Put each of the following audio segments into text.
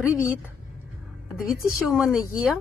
Привіт! Дивіться, що в мене є.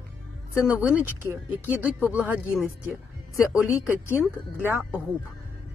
Це новиночки, які йдуть по благодійності. Це олійка тінт для губ.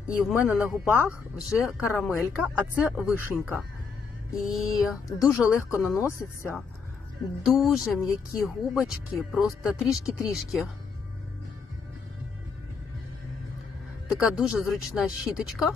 І в мене на губах вже карамелька, а це вишенька. І дуже легко наноситься. Дуже м'які губочки, просто трішки-трішки. Така дуже зручна щіточка.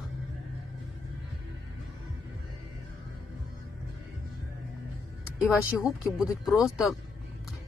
І ваші губки будуть просто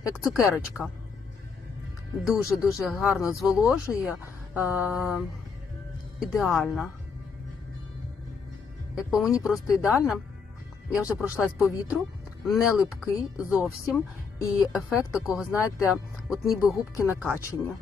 як цукерочка. Дуже-дуже гарно зволожує. Е, ідеальна. Як по мені просто ідеальна. Я вже пройшлась по вітру, не липкий зовсім. І ефект такого, знаєте, от ніби губки накачані.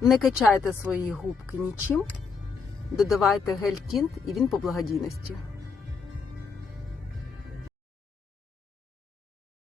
Не качайте свої губки нічим. Додавайте гель тінт і він по благодійності.